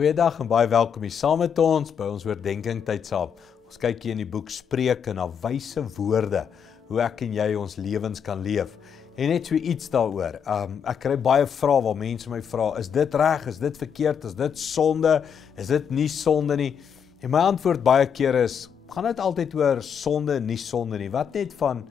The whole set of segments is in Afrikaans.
Goeiedag en baie welkom hier saam met ons by ons oordeenking tyd saam. Ons kyk hier in die boek Spreuke na wyse woorde hoe ek en jy ons lewens kan leef. En net so iets daaroor. Um ek kry baie vrae waar mense my vra, is dit reg? Is dit verkeerd? Is dit sonde? Is dit nie sonde nie? En my antwoord baie kere is, gaan dit altyd oor sonde en nie sonde nie. Wat net van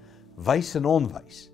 wys en onwys?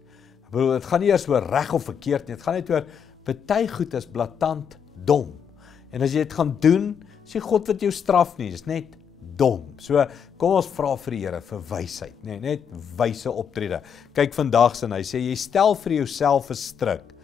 Ek bedoel, dit gaan nie eers oor reg of verkeerd nie. Dit gaan net oor baie goed is blaatant dom. En as jy dit gaan doen, sê God wat jou straf nie, dis net dom. So kom ons vra vir die Here vir wysheid, nê, nee, net wyse optrede. Kyk vandag sin hy sê jy stel vir jouself 'n stryk.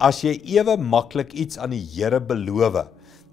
As jy ewe maklik iets aan die Here beloof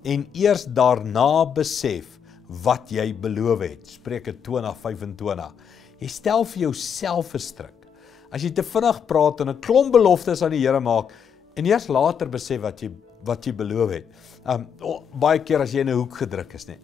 en eers daarna besef wat jy beloof het. Spreuke 20:25. Jy stel vir jouself 'n stryk. As jy te vinnig praat en 'n klomp beloftes aan die Here maak en eers later besef wat jy wat jy beloof het. Um oh, baie keer as jy in 'n hoek gedruk is, nê,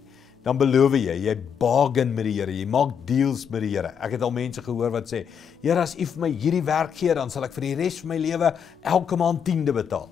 dan beloof jy, jy bargain met die Here, jy maak deals met die Here. Ek het al mense gehoor wat sê, Here, as U vir my hierdie werk gee, dan sal ek vir die res van my lewe elke maand tiende betaal.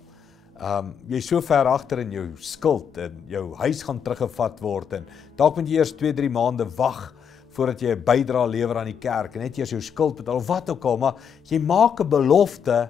Um jy's so ver agter in jou skuld en jou huis gaan teruggevat word en dalk moet jy eers 2, 3 maande wag voordat jy 'n bydrae lewer aan die kerk en net eers jou skuld betaal of wat ook al, maar jy maak 'n belofte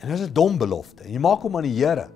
en dit is 'n dom belofte. Jy maak hom aan die Here.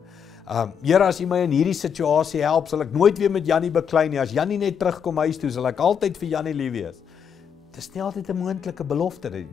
Um Here as U my in hierdie situasie help, sal ek nooit weer met Jannie beklei nie. As Jannie net terugkom huis toe, sal ek altyd vir Jannie lief wees. Dis nie altyd 'n moontlike belofte nie.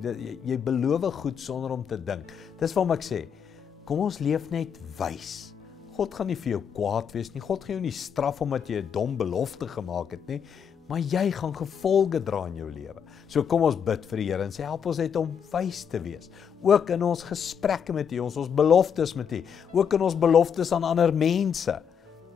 Jy, beloof goed sonder om te dink. Dis waarom ek sê, kom ons leef net wys. God gaan nie vir jou kwaad wees nie. God gaan jou nie straf omdat jy 'n dom belofte gemaak het nie maar jy gaan gevolge dra in jou lewe. So kom ons bid vir die Here en sê help ons net om wys te wees, ook in ons gesprekke met U, ons ons beloftes met U, ook in ons beloftes aan ander mense.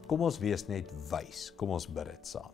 Kom ons wees net wys. Kom ons bid dit saam.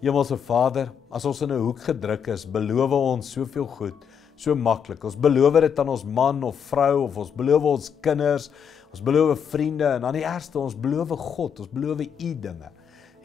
Hemelse Vader, as ons in 'n hoek gedruk is, beloof ons soveel goed, so maklik. Ons beloof dit aan ons man of vrou of ons beloof ons kinders, ons beloof vriende en aan die eerste ons beloof God, ons beloof U dinge.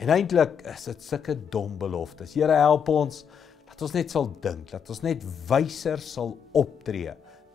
En eintlik is dit sulke dom beloftes. Here help ons dat ons net sal dink, dat ons net wyser sal optree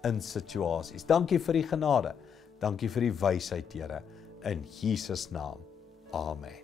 in situasies. Dankie vir die genade. Dankie vir die wysheid, Here, in Jesus naam. Amen.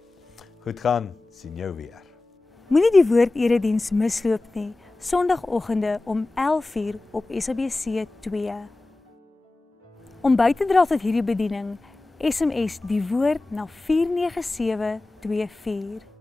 Goed gaan, sien jou weer. Moenie die woord erediens misloop nie. Sondagoggende om 11:00 op SABC 2. Om by te dra tot hierdie bediening SMS die woord na 49724